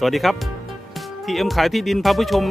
สวัสดีครับ ทีเอ็มขายที่ดินพาผู้ชม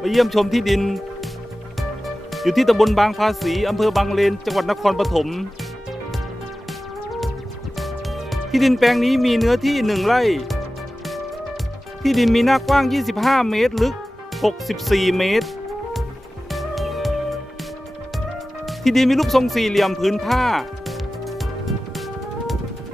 มาเยี่ยมชมที่ดิน อยู่ที่ตำบลบางภาษีอำเภอบางเลน จังหวัดนครปฐมที่ดินแปลงนี้มีเนื้อที่หนึ่งไร่ ที่ดินมีหน้ากว้าง 25 เมตร ลึก 64 เมตร ที่ดินมีรูปทรงสี่เหลี่ยมผืนผ้า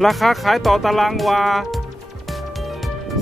ราคาขายต่อตารางวา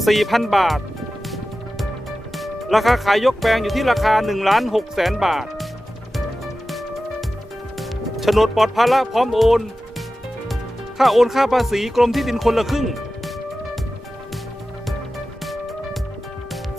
4,000 บาท ราคาขายยกแปลงอยู่ที่ราคา1ล้าน6แสนบาทโฉนดปลอดภาระพร้อมโอน ค่าโอนค่าภาษีกรมที่ดินคนละครึ่ง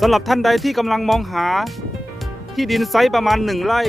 สำหรับท่านใดที่กำลังมองหา ที่ดินไซส์ประมาณหนึ่งไร่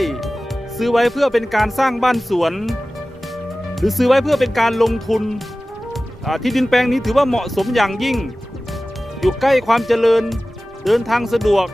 ซื้อไว้เพื่อเป็นการสร้างบ้านสวน หรือซื้อไว้เพื่อเป็นการลงทุนที่ดินแปลงนี้ถือว่าเหมาะสมอย่างยิ่ง อยู่ใกล้ความเจริญเดินทางสะดวก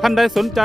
ท่านใดสนใจ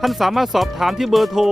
ท่านสามารถสอบถามที่เบอร์โทร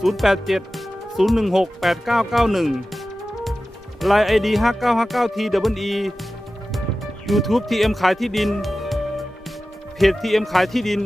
087 016 8991 Line ID 5959 TWE YouTube TM ขายที่ดิน เพจ TM ขายที่ดิน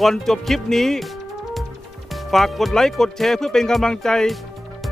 ก่อนจบคลิปนี้ ฝากกดไลค์กดแชร์เพื่อเป็นกำลังใจ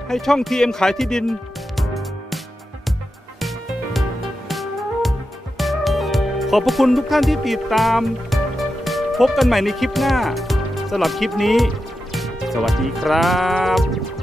ให้ช่อง TM ขายที่ดินขอบพระคุณทุกท่านที่ติดตาม พบกันใหม่ในคลิปหน้าสำหรับคลิปนี้ สวัสดีครับ